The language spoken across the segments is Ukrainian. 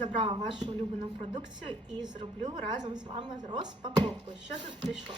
забрала вашу улюблену продукцію і зроблю разом з вами розпаковку. Що тут прийшло?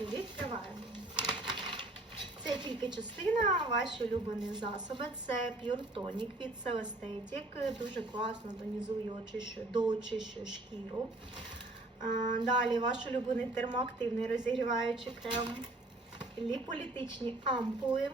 Відкриваємо. Це тільки частина ваші улюблені засоби. Це Pure Tonic від Celestetic. Дуже класно тонізує, очищує, доочищує шкіру. Далі ваш улюблений термоактивний розігріваючий крем, ліполітичні ампули,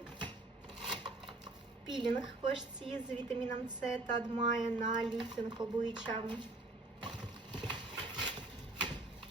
пілінг флешці з вітаміном С та дмає на ліфтинг обличчя.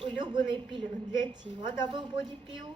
Улюблений пілінг для тіла Double Body Peel.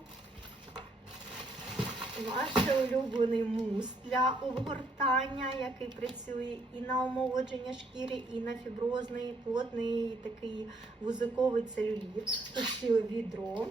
Ваш улюблений мус для обгортання, який працює і на омолодження шкіри, і на фіброзний, плотний такий вузиковий целюліт. Ціле відро.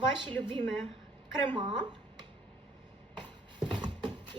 Ваші любимі крема.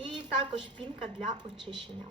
І також пінка для очищення.